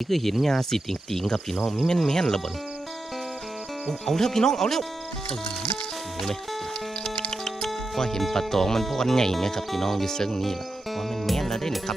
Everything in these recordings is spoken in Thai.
นี่คือเห็นยาสีติ่งติงๆครับพี่น้องมีแม่นแม่นละบ่นโอ้เอาแล้วพี่น้องเอาแล้วเออเห็นไหมพอเห็นปลาตองมันพอนใหญ่ไหมครับพี่น้องอยู่เซิงนี่แหละพอแม่นแม่นแล้วได้นี่ครับ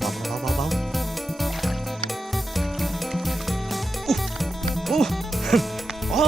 เบาๆเบาๆเบาๆอู้อู้โอ้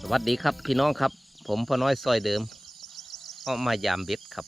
สวัสดีครับพี่น้องครับ ผมพ่อน้อยซอยเดิม ออกมายามเบ็ดครับ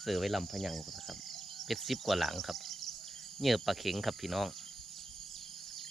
เสือไว้ลำพยังนะครับเป็ดซิบกว่าหลังครับเหยื่อปลาเข็งครับพี่น้อง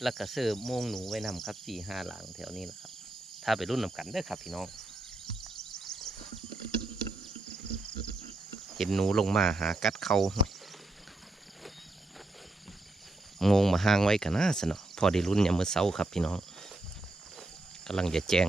แล้วก็เสือโมงหนูไว้นำครับสี่ห้าหลังแถวนี้แหละครับ ถ้าไปรุ่นนำกันได้ครับพี่น้อง เห็นหนูลงมาหากัดเขาหน่อยงงมาห้างไว้กันนะสนอพอได้รุ่นยามมื่อเช้าครับพี่น้องกำลังจะแจ้ง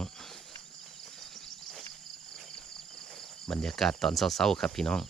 บรรยากาศตอนเช้าๆครับพี่น้อง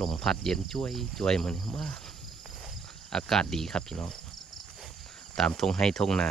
ลมพัดเย็นช่วยช่วยมันว่าอากาศดีครับพี่น้อง ตามทงให้ทงนา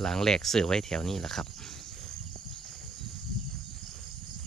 หลังแหลกเสือไว้แถวนี้แหละครับ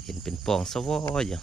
เห็นเป็นปองสวออยู่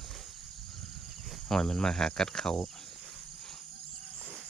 หอยมันมาหากัดเขา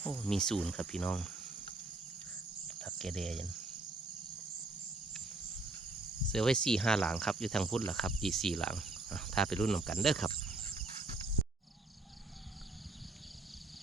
โอ้ มีศูนย์ครับพี่น้องทักแกเดยัน เสือไว้สี่ห้าหลังครับ อยู่ทางพุทธละครับ อีสี่หลังถ้าไปรุ่นนำกันเด้อครับ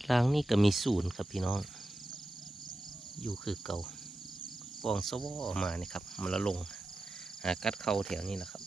หลังนี้ก็มีศูนย์ครับพี่น้อง อยู่คือเก่าปองสวอมานี่ครับ มันละลง หากัดเข้าแถวนี้แหละครับ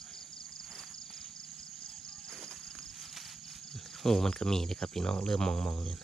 โอ้มันก็มีเลยครับพี่น้อง เริ่มมองมองๆเนี่ย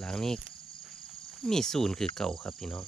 หลังนี้ มีศูนย์คือเก่าครับพี่น้อง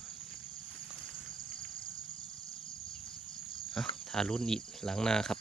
อะทารุ่นอีกหลังหน้าครับ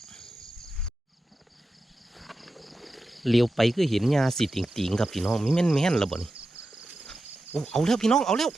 เลี้ยวไปก็เห็นยาสีติ่งติงๆครับพี่น้องมีแม่นแม่นๆแล้วบ่นี่โอ้เอาแล้วพี่น้องเอาแล้ว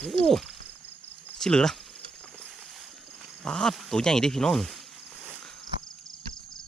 โอ้สิเหลือละปาดตัวใหญ่เด้พี่น้องนี่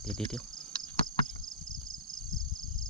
เดี๋ยวเดี๋ยวเดี๋ยว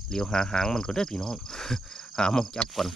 เลี้ยวหาหางมันก็เด้อพี่น้อง หามองจับก่อน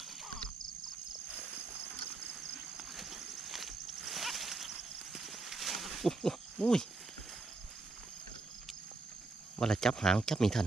อุ้ยว่าละจับหางจับไม่ทัน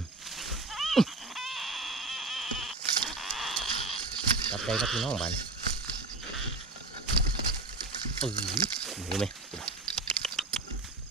จับได้ครับพี่น้องบ้านเออเห็นไหม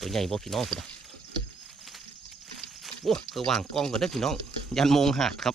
ตัวใหญ่บ่พี่น้องคุณโอ้คือวางกล้องก่อนได้พี่น้อง ยันโมงหาดครับ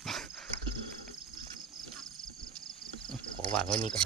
ขอวางไว้นี่ก่อน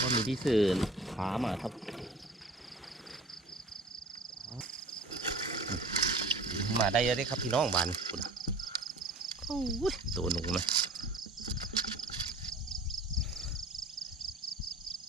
ว่ามีที่เสื่อขามาครับ มาได้แล้วได้ครับพี่น้องบานคุณน่ะโอ้ยตัวหนูไหม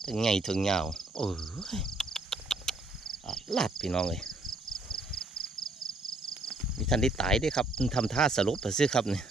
ถึงไงถึงยาวโอ้ยอัดลาดพี่น้องเลยมีท่านได้ตายด้วยครับทำท่าสลบไปซื้อครับเนี่ย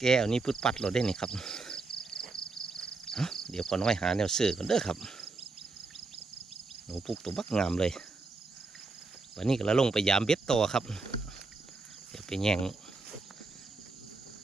แก้วนี้พุดปัดเราได้นี่ครับเอ้าเดี๋ยวพอน้อยหาแนวซื้อกันเด้อครับหนูปลูกตัวบักงามเลย วันนี้ก็แล้วลงไปยามเบ็ดต่อครับเดี๋ยวไปแย่ง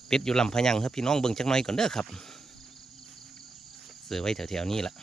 เป็ดอยู่ลำพยังครับพี่น้องเบิ่งจักหน่อยก่อนเด้อครับเสือไว้แถวๆนี้ละ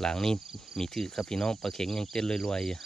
หลังนี้มีถือครับพี่น้องปลาเข็งยังเต้นรวยๆอยู่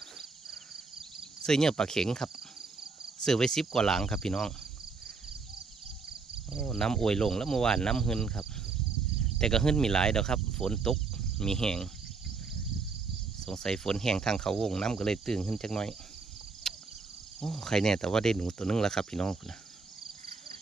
เสื้อเนี่ยปลาเข็งครับเสื้อไว้ซิบกว่าหลังครับพี่น้องโอ้น้ำอวยลงแล้วเมื่อวานน้ำหึนครับ แต่ก็หึนมีหลายเด้อครับ ฝนตก มีแหงสงสัยฝนแห้งทางเขาวงน้ำก็เลยตื่นขึ้นจักน้อย โอ้ใครแน่แต่ว่าได้หนูตัวนึงแล้วครับพี่น้องนะ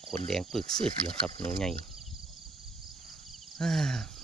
ขนแดงปึกสืดอยู่ครับหนูใหญ่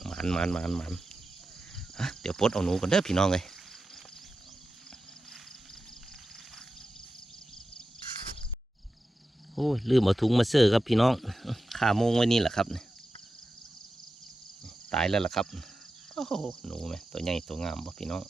หมันหมันหมันหมันเดี๋ยวปลดเอาหนูก่อนเด้อพี่น้องเลยโอ้ยลืมเอาถุงมาเสื้อครับพี่น้องขาโมงไว้นี่แหละครับ ตายแล้วล่ะครับ โอ้โหหนูไหมตัวใหญ่ตัวงามบ่พี่น้อง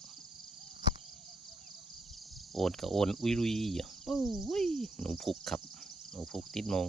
โอนกับโอนอุยรุยอยู่โอ้ยหนูพุกครับ หนูพุกติดโมง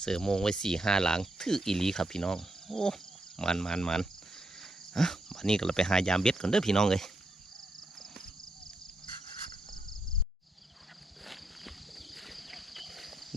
เสือโมงไว้สี่ห้าหลังถืออีหลีครับพี่น้อง โอ้มันมันมันอะวันนี้ก็เราไปหายามเบ็ดก่อนเด้อพี่น้องเลย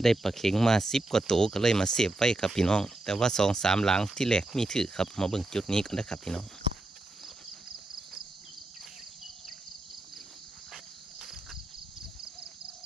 ได้ปลาเข็งมาสิบกว่าตัวก็เลยมาเสียบไว้ครับพี่น้อง แต่ว่าสองสามหลังที่แรกมีถือครับมาเบิ่งจุดนี้กันนะครับพี่น้อง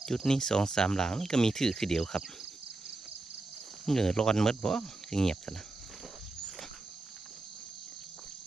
จุดนี้สองสามหลังนี่ก็มีถือคือเดียวครับเหนือร้อนหมดบ่คือเงียบซะนะ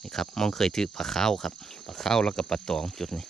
นี่ครับมองเคยถือปลาข้าวครับปลาข้าวแล้วก็ปลาตองจุดนี้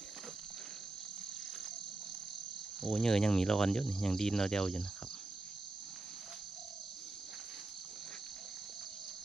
โอ้เหนือยังมีร้อนอยู่นี่ยังดินเราเดียวอยู่นะครับ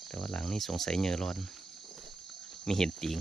แต่ว่าหลังนี้สงสัยเหนือร้อน มีเห็นตีง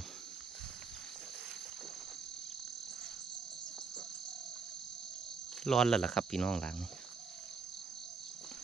ร้อนแล้วล่ะครับพี่น้องหลังนี้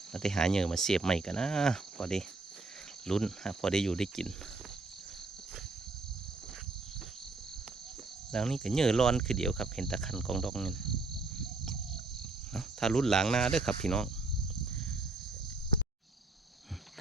เราได้หาเหยื่อมาเสียบใหม่กันนะ พอได้ลุ้นพอได้อยู่ได้กินหลังนี้ก็เหยื่อร้อนคือเดียวครับ เห็นตะขันกองดองเงินถ้าลุ้นหลังหน้าด้อครับพี่น้อง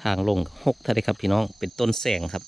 ทางลงหกท่าได้ครับพี่น้องเป็นต้นแสงครับ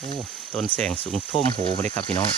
โอ้ต้นแสงสูงท่วมโหมเลยครับพี่น้อง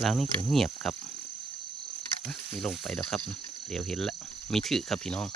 หล้างนี้ก็เงียบครับมีลงไปแล้วครับ เดี๋ยวเห็นแล้วมีถือครับพี่น้อง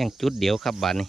ยังจุดเดียวครับบานนี้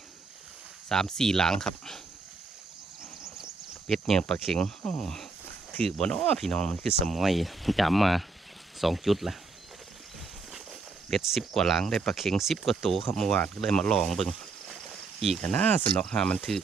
สามสี่หลังครับ เป็ดเหยื่อปลาเข็งอ้อถือบนอ้อพี่น้องมันคือสมอยมันจำมาสองจุดละเบ็ดสิบกว่าหลังได้ปลาเข็งสิบกว่าตัวครับเมื่อวานก็เลยมาลองเบิงอีกอะน่าสนอกหามันถือ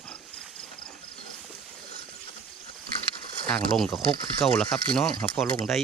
ทางลงกับคกคือเก่าแล้วครับพี่น้องครับพอลงได้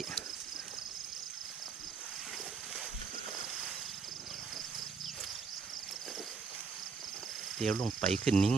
เดี๋ยวลงไปขึ้นนิ่ง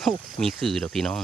โอ้มีคือเด้อพี่น้อง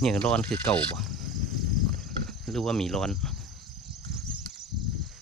เนี่ยร้อนคือเก่าบ่หรือว่ามีร้อน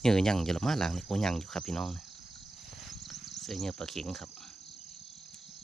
เหยื่อยังอยู่ละมาหลังนี่โอ้ยังอยู่ครับพี่น้องนะเสื้อเหยื่อปลาเข็งครับ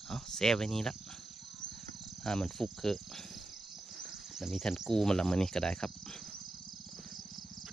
เอาแซ่ไว้นี่ละถ้ามันฟุกคือแล้วมีทันกูมันละมันนี่ก็ได้ครับ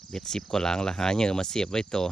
เบ็ดสิบกว่าหลังละหาเหยื่อมาเสียบไว้ต่อ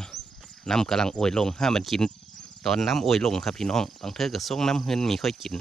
น้ำกำลังโอยลงห้ามันกิน ตอนน้ำโอยลงครับพี่น้อง บางเทอกับส่งน้ำเฮือนมีค่อยกิน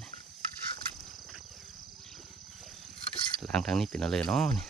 ล้างทางนี้เป็นอะไรเนาะนี่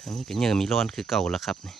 ทางนี้ก็เหยื่อมีร้อนคือเก่าแล้วครับนี่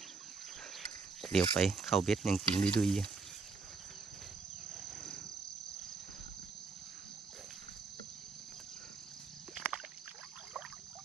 เดี๋ยวไปเข้าเบ็ดยังจริงดุยๆอยู่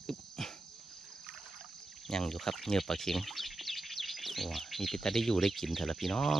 อึ๊บยังอยู่ครับ เหยื่อปลาเข็งโอ้มีปิตาได้อยู่ได้กินเถอะละพี่น้อง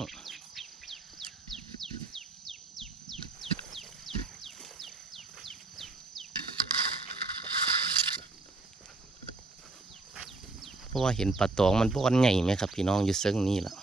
เพราะว่าเห็นปลาตองมันบ้อนใหญ่ไหมครับ พี่น้องอยู่เซิงนี่แหละ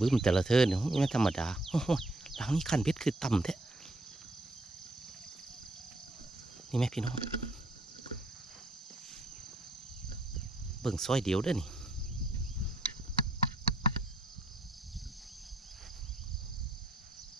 บึ้มแต่ละเทินเนี่ยไม่ธรรมดาหลังนี้ขันเบ็ดคือต่ำแท้นี่ไหมพี่น้อง เบิ่งซอยเดียวเด้อนี่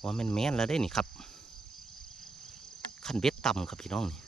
ว่ามันแม่นแล้วได้นี่ครับขั้นเบ็ดต่ำครับพี่น้องนี่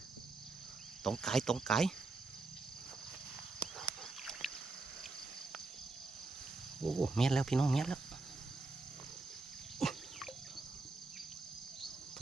ตรงกายตรงกายโอ้แม่นแล้วพี่น้องแม่นแล้ว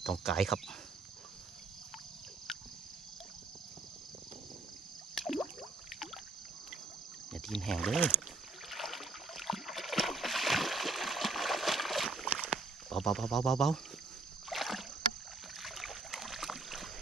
ตรงไกายครับ อย่าทีนแห้งเลยเบาเบาเบาเบาเบาเบา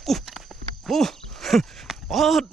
อู้โอ้ปอด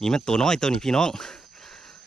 มีมันตัวน้อยตัวนี้พี่น้อง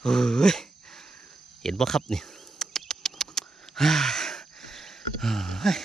เฮ้ยเห็นปะครับนี่ฮ่าเฮ้ย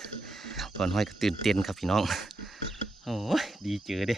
ตอนห้อยก็ตื่นเต้นครับพี่น้องโอ้ยดีเจอเด้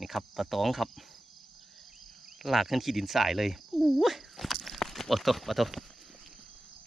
นี่ครับปลาตองครับลากขึ้นขี้ดินสายเลยโอ้ย โอ้โตโอ้โต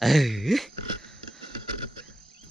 เอ้ย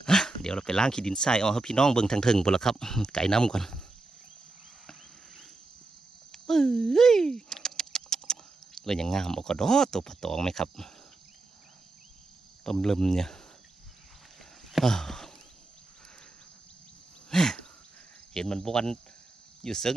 อะเดี๋ยวเราไปล้างขี้ดินทรายเอาให้พี่น้องเบิ่งทางเทิงบุละครับ ไก่น้ำก่อนเอ้ยเลยยังงามออกก็ดอตัวปลาตองไหมครับต้มลมเนี่ยอ้าวแม่เห็นมันบอนอยู่ซึ่ง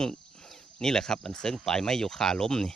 นี่แหละครับ มันซึ่งปลายไม้โยคาล้มนี่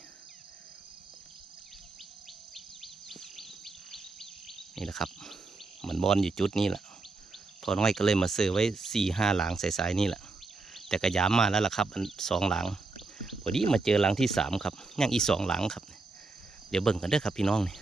นี่แหละครับ มัน บอลอยู่จุดนี้แหละพอน้อยก็เลยมาซื้อไว้สี่ห้าหลังใส่ๆนี่แหละ แต่กระยามมาแล้วล่ะครับอันสองหลังพอดีมาเจอหลังที่สามครับยังอีสองหลังครับ เดี๋ยวเบิ่งกันเด้อครับพี่น้องนี่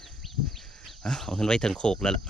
เอาขึ้นไว้เทิงโคกแล้วล่ะ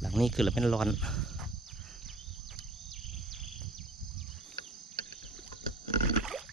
หลังนี้คือเราเป็นร้อน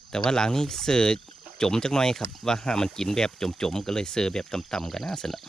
แต่ว่าหลังนี้เสือจมจักหน่อยครับ ว่าห้ามันกินแบบจมๆก็เลยเสือแบบต่ำๆกันน่าสนะ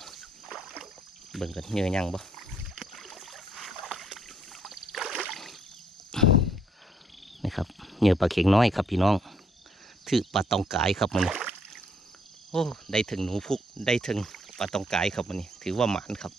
เบิ่งกันเหนื่อยยังบ่นี่ครับเหนื่อปลาเข็งน้อยครับพี่น้องถือปลาตองกายครับมันโอ้ได้ถึงหนูพุกได้ถึงปลาตองกายครับมันนี่ถือว่าหมานครับ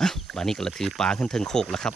อะวันนี้ก็ละถือปลาขึ้นเทิงโคกแล้วครับ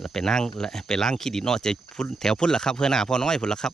แล้วไปนั่งแล้วไปล้างขี้ดินนอจะพุ่นแถวพุ่นละครับ เพื่อหน้าพ่อน้อยพุ่นละครับ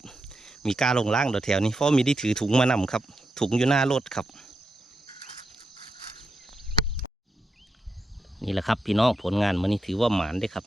มีกาลงล่างเดี๋ยวแถวนี้เพราะมีที่ถือถุงมานำครับ ถุงอยู่หน้ารถครับ นี่แหละครับ พี่น้องผลงานมันนี้ถือว่าหมานได้ครับ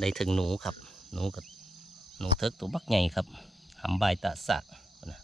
ได้ถึงหนูครับ หนูกับหนูเทิกตัวบักใหญ่ครับหำใบตะสะนะ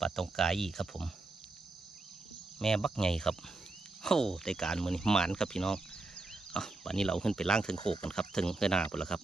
ปลาตองกายอีกครับผม แม่บักใหญ่ครับโอ้ได้การมือนี่หมานครับพี่น้องเอวันนี้เราขึ้นไปล่างถึงโคกกันครับ ถึงเพื่อหน้าไปแล้วครับ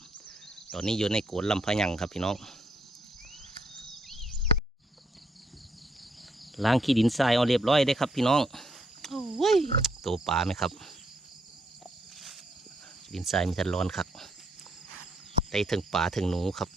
ตอนนี้อยู่ในโกนลำพะยังครับพี่น้อง ล้างขี้ดินทรายเอาเรียบร้อยได้ครับ พี่น้องโอ้ยตัวปลาไหมครับ ดินทรายมีแต่ร้อนครับได้ถึงปลาถึงหนูครับ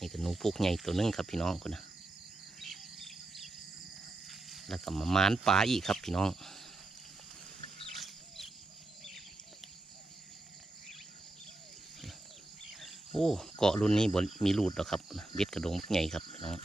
นี่ก็หนูพวกใหญ่ตัวหนึงครับพี่น้องคนนะแล้วก็มามานปลาอีกครับพี่น้องโอ้เกาะรุ่นนี้บนมีรูดแล้วครับเบ็ดกระดงใหญ่ครับพี่น้อง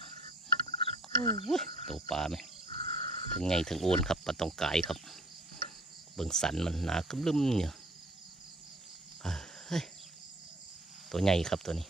ตัวปลาไหมถึงไงถึงโอนครับปลาตองกายครับ เบิ่งสันมันหนากึมลึมเนี่ยเฮ้ยตัวใหญ่ครับตัวนี้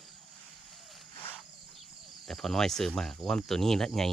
แต่พอน้อยซื้อมากว่ามันตัวนี้ละใหญ่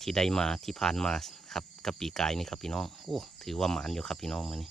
ที่ได้มาที่ผ่านมาครับกับปีกายนี่ครับพี่น้องโอ้ถือว่าหมานอยู่ครับพี่น้องมันนี่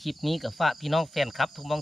คลิปนี้กับฝากพี่น้องแฟนครับทุกมอง